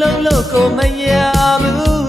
လုံးလို့ကိုမရဘူး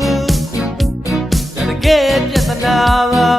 ဒါတကယ်ပြဿနာပါ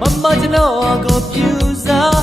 မမကျွန်တော်ကိုပြူစား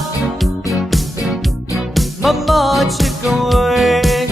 မမချစ်ကိုဝေး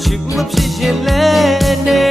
ချစ်မဖြစ်ရင်လည်းနေ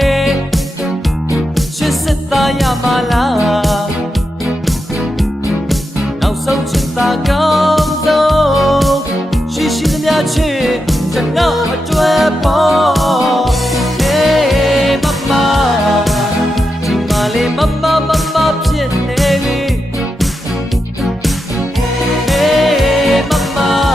ချစ်စတာရမလား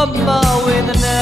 mama ဝေဒနာ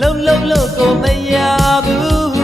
လုံလုံလုံကိုမရဘူး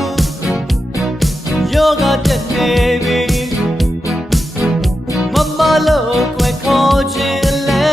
ယောဂတက်နေပြီ ခေါ်ခြင်းလဲ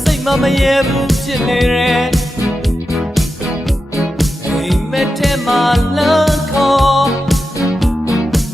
စိတ်မမရဘူးဖြစ်နေတယ်အိမ်မက်ထဲမှာလမ်းခေါ်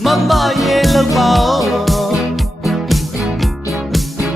မမရေလို့ပါဦး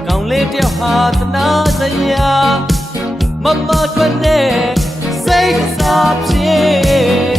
ကောင်းလေးတယောက်ဟာသနာစရာမမထွက်နေစိတ်ကစားဖြစ်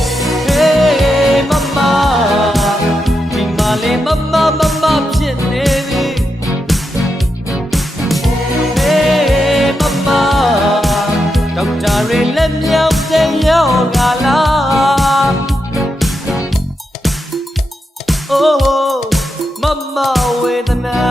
ဝေဒနာ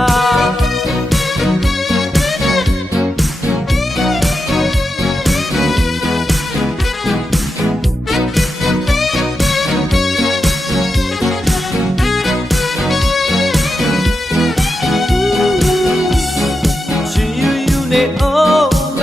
ချီယူယူနေအောင်မ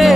ဲ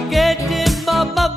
forgetting Mama